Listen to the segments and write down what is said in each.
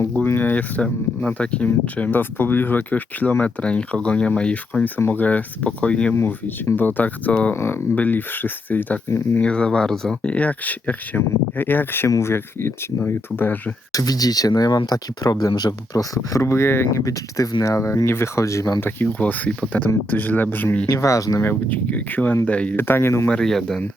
ogólnie jestem na takim czym, to w pobliżu jakiegoś kilometra nikogo nie ma i w końcu mogę spokojnie mówić, bo tak to e, byli wszyscy i tak nie za bardzo. Jak się, jak się, jak- jak się mówi, jak ci no youtuberzy? Czy widzicie, no ja mam taki problem, że po prostu próbuję nie być sztywny, ale nie wychodzi, mam taki głos i potem to źle brzmi. Nieważne, miał być Q&A. Pytanie numer jeden.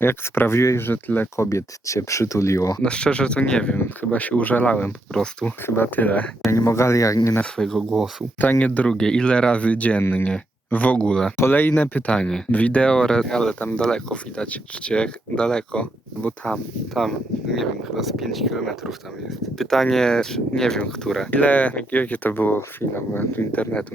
Jak sprawiłeś, że tyle kobiet cię przytuliło? No szczerze to nie wiem, chyba się użalałem po prostu. Chyba tyle. Ja nie mogę, ale ja nie na swojego głosu. Pytanie drugie. Ile razy dziennie? W ogóle. Kolejne pytanie. Wideo, re- ale tam daleko widać. Czy daleko? Bo tam, tam, nie wiem, chyba z 5 km tam jest. Pytanie, nie wiem, które. Ile, jak- jakie to było chwila, bo ja tu internetu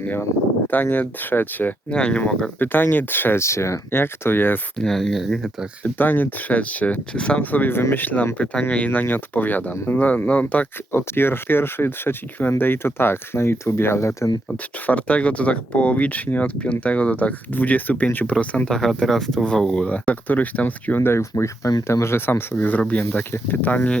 nie mam. Pytanie trzecie. Nie, nie mogę. Pytanie trzecie. Jak to jest? Nie, nie, nie tak. Pytanie trzecie. Czy sam sobie wymyślam pytania i na nie odpowiadam? No, no tak, od pier pierwszy, trzeci Q&A to tak, na YouTubie, ale ten od czwartego to tak połowicznie, od to tak w 25%, a teraz to w ogóle. Za któryś tam z Q&A'ów moich pamiętam, że sam sobie zrobiłem takie pytanie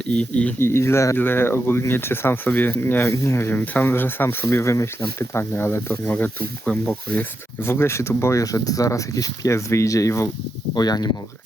i, i, i ile, ile ogólnie, czy sam sobie, nie, nie wiem, sam, że sam sobie wymyślam pytanie, ale to nie mogę, tu głęboko jest. W ogóle się tu boję, że tu zaraz jakiś pies wyjdzie i w... O, ja nie mogę.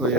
Ojej,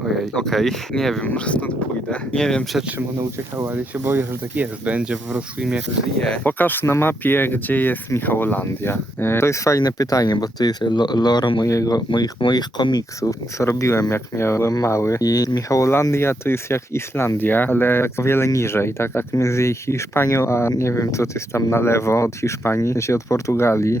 ojej, okej, nie wiem, może stąd pójdę. Nie wiem przed czym one uciekały, ale się boję, że tak jest. Będzie po prostu imię żyje. Pokaż na mapie, gdzie jest Michałolandia. E, to jest fajne pytanie, bo to jest lo lore mojego, moich, moich komiksów, co robiłem jak miałem mały. I Michałolandia to jest jak Islandia, ale tak o wiele niżej, tak, tak między Hiszpanią, a nie wiem co to jest tam na lewo od Hiszpanii, sensie od Portugalii.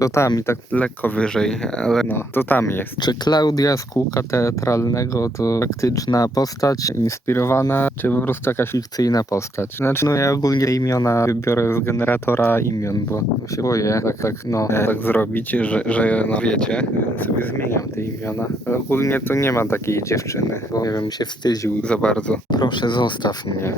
To tam i tak lekko wyżej, ale no, to tam jest. Czy Klaudia z kółka teatralnego to faktyczna postać, inspirowana, czy po prostu jakaś fikcyjna postać? Znaczy, no ja ogólnie imiona biorę z generatora imion, bo się boję tak, tak, no, tak zrobić, że, że no wiecie, sobie zmieniam te imiona. Ogólnie to nie ma takiej dziewczyny, bo nie wiem, się wstydził za bardzo. Proszę, zostaw mnie.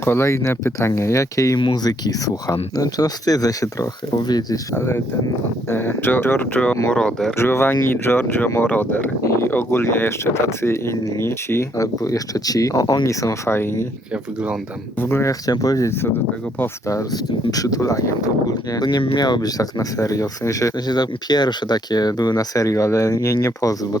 Kolejne pytanie. Jakiej muzyki słucham? Znaczy, no, wstydzę się trochę powiedzieć, ale ten, no, e, Gio- Giorgio Moroder, Giovanni Giorgio Moroder i ogólnie jeszcze tacy inni ci, albo jeszcze ci, o, oni są fajni, jak ja wyglądam. W ogóle ja chciałem powiedzieć co do tego posta z tym przytulaniem, to ogólnie to nie miało być tak na serio, w sensie, w sensie tak, pierwsze takie były na serio, ale nie, nie pozy, bo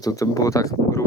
to, to było tak gruba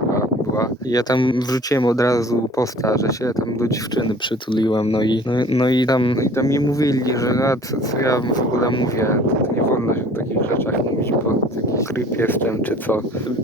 I ja tam wrzuciłem od razu posta, że się tam do dziewczyny przytuliłem, no i, no, no i tam, no i tam mi mówili, że a, co, co ja w ogóle mówię, to nie wolno się o takich rzeczach mówić, bo taki kryp jestem, czy co.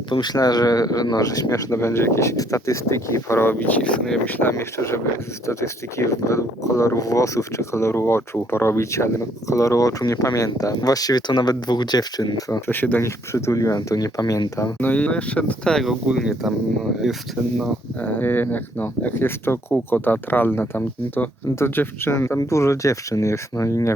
Pomyślałem, że, że no, że śmieszne będzie jakieś statystyki porobić i w sumie myślałem jeszcze, żeby statystyki według koloru włosów, czy koloru oczu porobić, ale no, koloru oczu nie pamiętam. Właściwie to nawet dwóch dziewczyn, co, co się do nich przytuliłem, to nie pamiętam. No i no jeszcze do tego ogólnie tam no, jest no, e, jak no, jak jest to kółko teatralne tam, no to, to dziewczyn, tam dużo dziewczyn jest, no i nie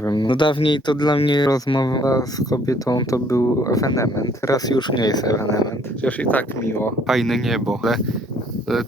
wiem. No dawniej to dla mnie rozmowa z kobietą to był ewenement, teraz już nie jest ewenement. Chociaż i tak miło, fajne niebo, ale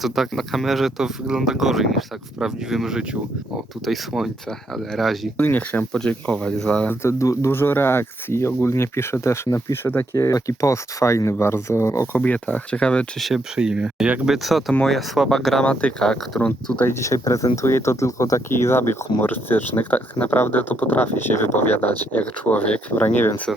to tak na kamerze to wygląda gorzej niż tak w prawdziwym życiu. O, tutaj słońce, ale razi. Ogólnie chciałem podziękować za du dużo reakcji ogólnie piszę też, napiszę takie, taki post fajny bardzo o kobietach. Ciekawe, czy się przyjmie. Jakby co, to moja słaba gramatyka, którą tutaj dzisiaj prezentuję, to tylko taki zabieg humorystyczny. Tak naprawdę to potrafię się wypowiadać jak człowiek. Dobra, nie wiem co.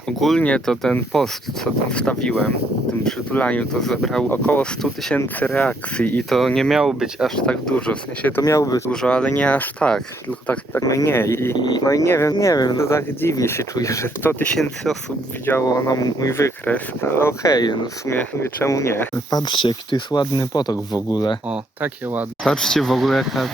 Ogólnie to ten post, co tam wstawiłem, w tym przytulaniu, to zebrał około 100 tysięcy reakcji i to nie miało być aż tak dużo. W sensie to miało być dużo, ale nie aż tak. Tylko tak, tak mniej. I, i, no i nie wiem, nie wiem, to tak dziwnie się czuję, że 100 tysięcy osób widziało no, mój wykres. Ale okej, no w sumie, sumie czemu nie? Patrzcie, jaki tu jest ładny potok w ogóle. O, takie ładne. Patrzcie w ogóle jaka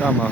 tama.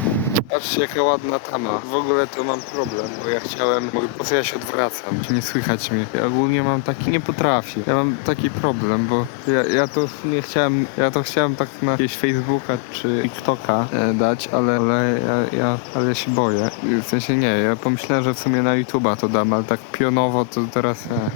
Patrzcie jaka ładna tama. W ogóle to mam problem, bo ja chciałem, mogę, po co ja się odwracam? Nie słychać mnie. Ja ogólnie mam taki, nie potrafię. Ja mam taki problem, bo ja, ja to nie chciałem, ja to chciałem tak na jakiegoś Facebooka czy TikToka e, dać, ale, ale ja, ja, ale się boję. W sensie nie, ja pomyślałem, że w sumie na YouTube'a to dam, ale tak pionowo to teraz e.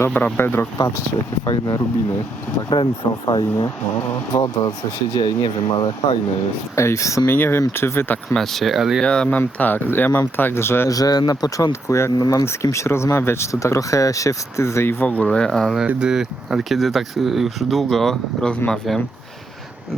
Dobra, Bedrock, patrzcie, jakie fajne rubiny. To tak kręcą fajnie. O, woda, co się dzieje, nie wiem, ale fajne jest. Ej, w sumie nie wiem, czy wy tak macie, ale ja mam tak. Ja mam tak, że, że na początku, jak mam z kimś rozmawiać, to tak trochę się wstydzę i w ogóle, ale kiedy, ale kiedy tak y, już długo rozmawiam,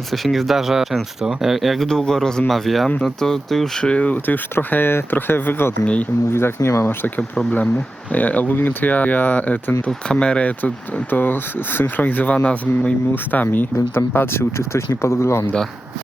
co się nie zdarza często. Jak, jak długo rozmawiam, no to, to, już, y, to już trochę, trochę wygodniej. Mówi tak, nie mam aż takiego problemu. Ja, ogólnie to ja, ja e, ten, tą kamerę to, to synchronizowana z moimi ustami. Bym tam patrzył, czy ktoś nie podgląda.